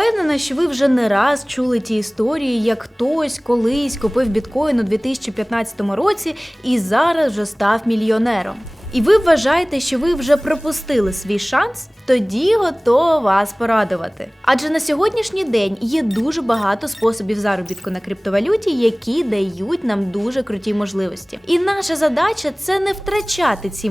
Впевнена, що ви вже не раз чули ті історії, як хтось колись купив біткоін у 2015 році і зараз вже став мільйонером. І ви вважаєте, що ви вже пропустили свій шанс? Тоді готова вас порадувати. Адже на сьогоднішній день є дуже багато способів заробітку на криптовалюті, які дають нам дуже круті можливості. І наша задача це не втрачати ці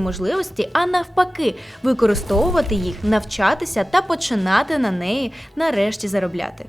можливості, а навпаки, використовувати їх, навчатися та починати на неї нарешті заробляти.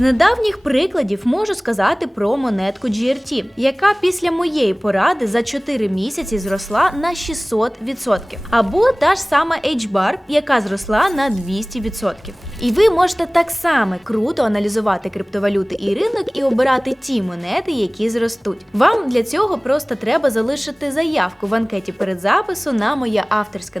З недавніх прикладів можу сказати про монетку GRT, яка після моєї поради за 4 місяці зросла на 600%. Або та ж сама H-Bar, яка зросла на 200%. І ви можете так само круто аналізувати криптовалюти і ринок і обирати ті монети, які зростуть. Вам для цього просто треба залишити заявку в анкеті перед запису на моє авторське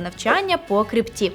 навчання по крипті.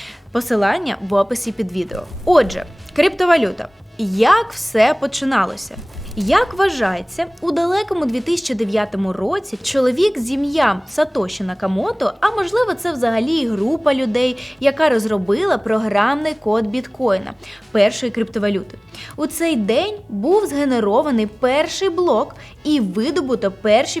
Посилання в описі під відео. Отже, криптовалюта. Як все починалося? Як вважається, у далекому 2009 році чоловік з ім'ям Сатоші Накамото, а можливо, це взагалі група людей, яка розробила програмний код біткоїна, першої криптовалюти. У цей день був згенерований перший блок і видобуто перші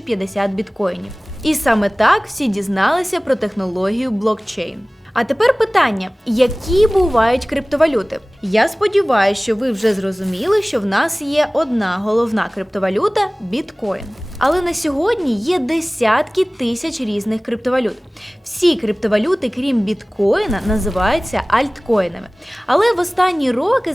50 біткоїнів. І саме так всі дізналися про технологію блокчейн. А тепер питання: які бувають криптовалюти? Я сподіваюся, що ви вже зрозуміли, що в нас є одна головна криптовалюта біткоін. Але на сьогодні є десятки тисяч різних криптовалют. Всі криптовалюти, крім біткоїна, називаються альткоїнами. Але в останні роки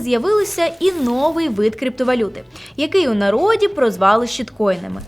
з'явився і новий вид криптовалюти, який у народі прозвали щиткоїнами.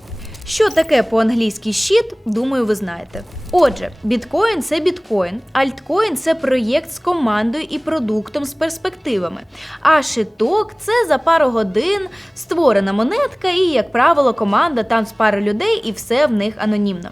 Що таке по-англійськи щит, думаю, ви знаєте. Отже, біткоін це біткоін, альткоін це проєкт з командою і продуктом з перспективами. А шиток це за пару годин створена монетка, і, як правило, команда там з пари людей, і все в них анонімно.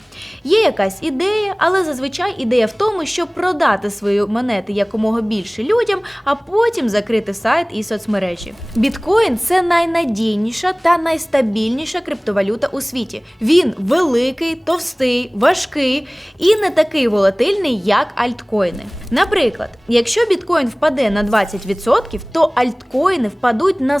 Є якась ідея, але зазвичай ідея в тому, щоб продати свої монети якомога більше людям, а потім закрити сайт і соцмережі. Біткоін це найнадійніша та найстабільніша криптовалюта у світі. Він великий, товстий, важкий і не такий волатильний, як альткоїни. Наприклад, якщо біткоін впаде на 20%, то альткоїни впадуть на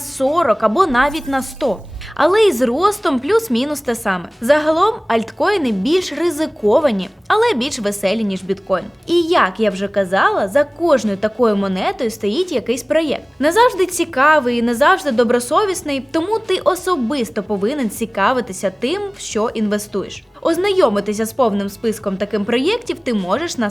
40 або навіть на 100%. Але і з ростом плюс-мінус те саме. Загалом альткоїни більш ризиковані, але більш веселі, ніж біткоін. І як я вже казала, за кожною такою монетою стоїть якийсь проєкт. Не завжди цікавий, не завжди добросовісний, тому ти особисто повинен цікавитися тим, в що інвестуєш. Ознайомитися з повним списком таким проєктів ти можеш на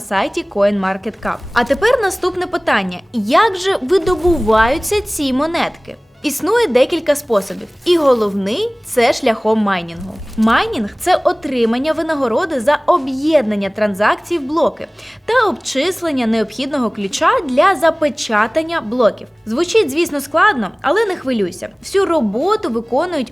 сайті CoinMarketCap. А тепер наступне питання: як же видобуваються ці монетки? Існує декілька способів, і головний це шляхом майнінгу. Майнінг це отримання винагороди за об'єднання транзакцій в блоки та обчислення необхідного ключа для запечатання блоків. Звучить, звісно, складно, але не хвилюйся. Всю роботу виконують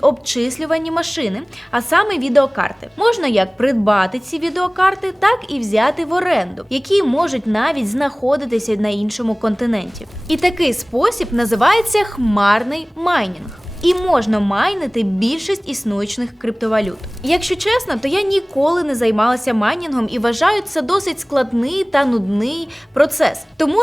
обчислювані машини, а саме відеокарти. Можна як придбати ці відеокарти, так і взяти в оренду, які можуть навіть знаходитися на іншому континенті. І такий спосіб називається хмарний майнінг. І можна майнити більшість існуючих криптовалют. Якщо чесно, то я ніколи не займалася майнінгом і вважаю це досить складний та нудний процес. Тому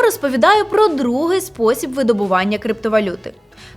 розповідаю про другий спосіб видобування криптовалюти.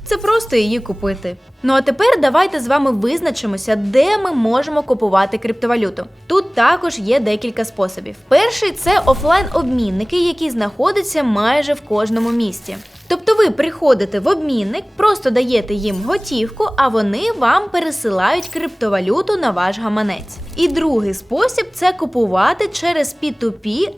Це просто її купити. Ну а тепер давайте з вами визначимося, де ми можемо купувати криптовалюту. Тут також є декілька способів. Перший це офлайн-обмінники, які знаходяться майже в кожному місті. Тобто ви приходите в обмінник, просто даєте їм готівку, а вони вам пересилають криптовалюту на ваш гаманець. І другий спосіб це купувати через P2P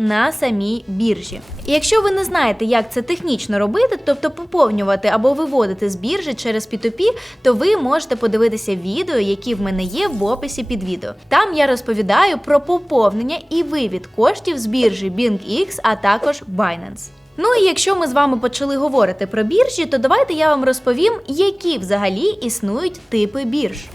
на самій біржі. Якщо ви не знаєте, як це технічно робити, тобто поповнювати або виводити з біржі через P2P, то ви можете подивитися відео, які в мене є в описі під відео. Там я розповідаю про поповнення і вивід коштів з біржі BingX, а також Binance. Ну і якщо ми з вами почали говорити про біржі, то давайте я вам розповім, які взагалі існують типи бірж.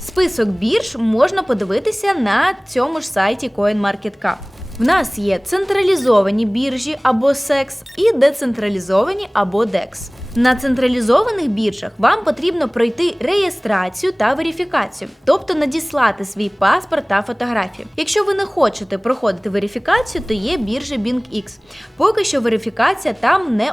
Список бірж можна подивитися на цьому ж сайті CoinMarketCap. В нас є централізовані біржі або SEX і децентралізовані або DEX. На централізованих біржах вам потрібно пройти реєстрацію та верифікацію, тобто надіслати свій паспорт та фотографію. Якщо ви не хочете проходити верифікацію, то є біржа BingX. Поки що верифікація там не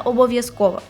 обов'язкова.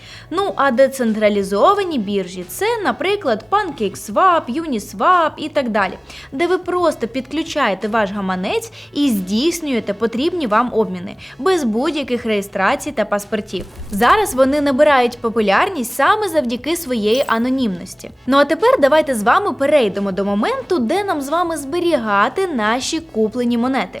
Ну а децентралізовані біржі це, наприклад, PancakeSwap, Uniswap і так далі, де ви просто підключаєте ваш гаманець і здійснюєте потрібні вам обміни без будь-яких реєстрацій та паспортів. Зараз вони набирають популярність саме завдяки своєї анонімності. Ну а тепер давайте з вами перейдемо до моменту, де нам з вами зберігати наші куплені монети.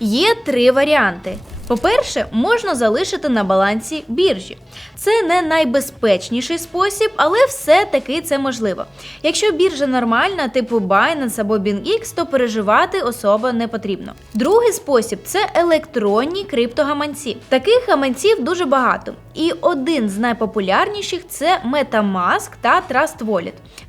Є три варіанти. По-перше, можна залишити на балансі біржі. Це не найбезпечніший спосіб, але все-таки це можливо. Якщо біржа нормальна, типу Binance або BingX, то переживати особо не потрібно. Другий спосіб це електронні криптогаманці. Таких гаманців дуже багато. І один з найпопулярніших це MetaMask та Trust Wallet.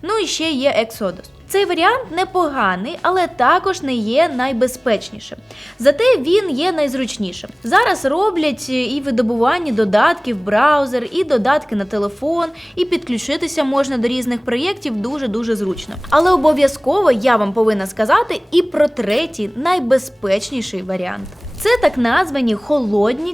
Ну і ще є Exodus. Цей варіант непоганий, але також не є найбезпечнішим. Зате він є найзручнішим. Зараз роблять і видобування додатків, в браузер, і додатки на телефон, і підключитися можна до різних проєктів дуже дуже зручно. Але обов'язково я вам повинна сказати і про третій найбезпечніший варіант. Це так названі холодні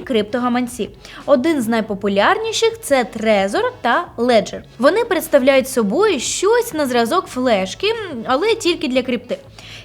криптогаманці. Один з найпопулярніших це Trezor та Ledger. Вони представляють собою щось на зразок флешки, але тільки для крипти.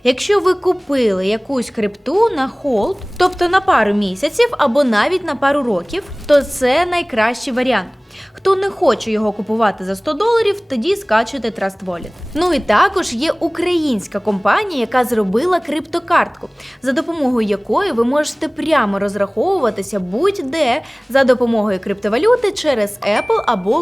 Якщо ви купили якусь крипту на холд, тобто на пару місяців або навіть на пару років, то це найкращий варіант. Хто не хоче його купувати за 100 доларів, тоді скачуйте Trust Wallet. Ну і також є українська компанія, яка зробила криптокартку, за допомогою якої ви можете прямо розраховуватися будь-де за допомогою криптовалюти через Apple або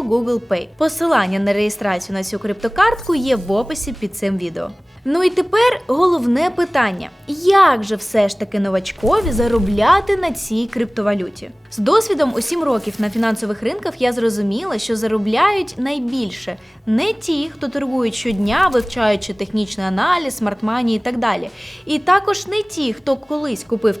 Google Pay. Посилання на реєстрацію на цю криптокартку є в описі під цим відео. Ну і тепер головне питання: як же все ж таки новачкові заробляти на цій криптовалюті? З досвідом у 7 років на фінансових ринках я зрозуміла, що заробляють найбільше не ті, хто торгують щодня, вивчаючи технічний аналіз, смартмані і так далі. І також не ті, хто колись купив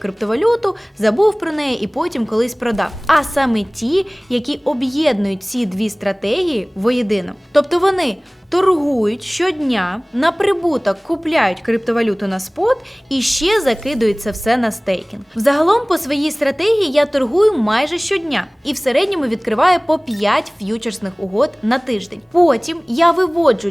криптовалюту, забув про неї і потім колись продав. А саме ті, які об'єднують ці дві стратегії воєдино. Тобто вони торгують щодня, на прибуток купляють криптовалюту на спот і ще закидують це все на стейкінг. Взагалом, по своїй стратегії я торгую майже щодня і в середньому відкриваю по 5 ф'ючерсних угод на тиждень. Потім я виводжу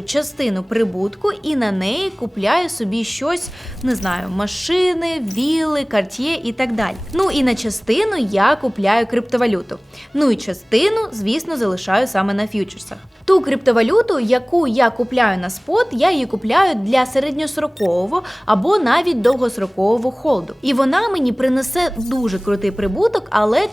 частину прибутку і на неї купляю собі щось, не знаю, машини, віли, карт'є і так далі. Ну і на частину я купляю криптовалюту. Ну і частину, звісно, залишаю саме на ф'ючерсах. Ту криптовалюту, яку я купляю на спот, я її купляю для середньострокового або навіть довгострокового холду. І вона мені принесе дуже крутий прибуток, але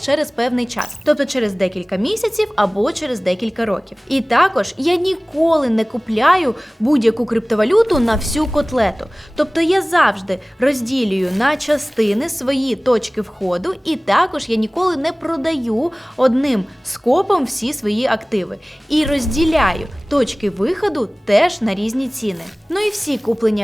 через певний час, тобто через декілька місяців або через декілька років. І також я ніколи не купляю будь-яку криптовалюту на всю котлету. Тобто я завжди розділюю на частини свої точки входу, і також я ніколи не продаю одним скопом всі свої активи. І розділяю точки виходу теж на різні ціни. Ну і всі куплені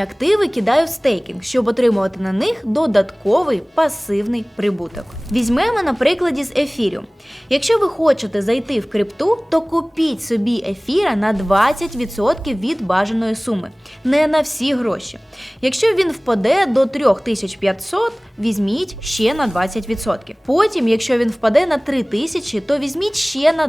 активи кидаю в стейкінг, щоб отримувати на них додатковий пасивний прибуток. Візьмемо на прикладі з ефірю. Якщо ви хочете зайти в крипту, то купіть собі ефіра на 20% від бажаної суми, не на всі гроші. Якщо він впаде до 3500, візьміть ще на 20%. Потім, якщо він впаде на 3000, то візьміть ще на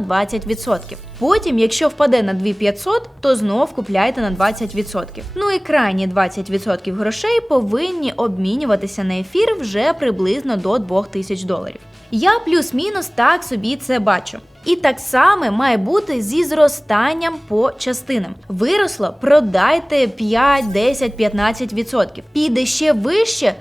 20%. Потім, якщо впаде на 2500, то знов купляйте на 20%. Ну і крайні 20% грошей повинні обмінюватися на ефір вже приблизно до 2000 доларів. Я плюс-мінус так собі це бачу. І так само має бути зі зростанням по частинам. Виросло, продайте 5, 10, 15%. Піде ще вище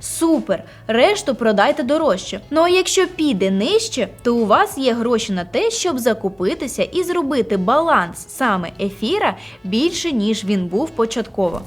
супер. Решту продайте дорожче. Ну а якщо піде нижче, то у вас є гроші на те, щоб закупитися і зробити баланс саме ефіра більше, ніж він був початково.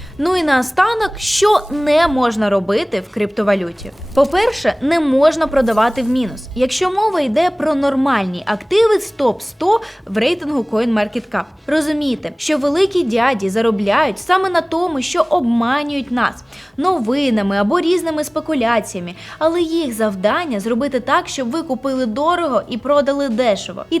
Ну і наостанок, що не можна робити в криптовалюті. По-перше, не можна продавати в мінус. Якщо мова йде про нормальні активи з топ 100 в рейтингу CoinMarketCap. Розумійте, що великі дяді заробляють саме на тому, що обманюють нас новинами або різними спекуляціями, але їх завдання зробити так, щоб ви купили дорого і продали дешево. І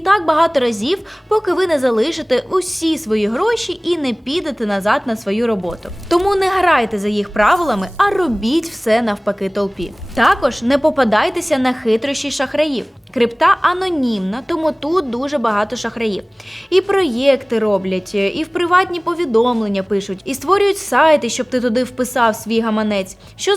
так багато разів, поки ви не залишите усі свої гроші і не підете назад на свою роботу. Тому не грайте за їх правилами, а робіть все навпаки толпі. Також не попадайтеся на хитрощі шахраїв. Крипта анонімна, тому тут дуже багато шахраїв. І проєкти роблять, і в приватні повідомлення пишуть, і створюють сайти, щоб ти туди вписав свій гаманець. Що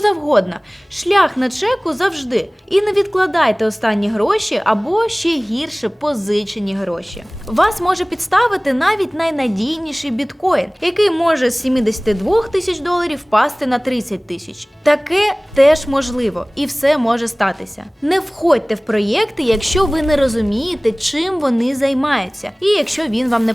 завгодно. Шлях на чеку завжди. І не відкладайте останні гроші або ще гірше позичені гроші. Вас може підставити навіть найнадійніший біткоін, який може з 72 тисяч доларів впасти на 30 тисяч. Таке теж можливо, і все може статися. Не входьте в проєкти, якщо ви не розумієте, чим вони займаються, і якщо він вам не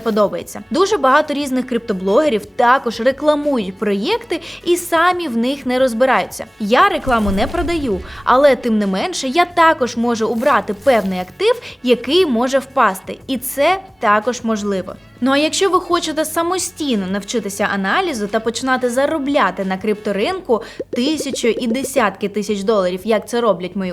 подобається. Дуже багато різних криптоблогерів також рекламують проєкти і самі в них не розбираються. Я рекламу не продаю, але тим не менше я також можу обрати певний актив, який може впасти, і це також можливо. Ну а якщо ви хочете самостійно навчитися аналізу та починати заробляти на крипторинку тисячу і десятки тисяч доларів, як це роблять мої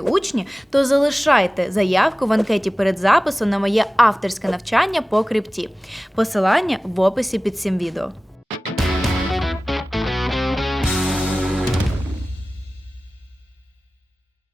учні, то залишайте заявку в анкеті перед записом на моє авторське навчання по крипті. Посилання в описі під цим відео.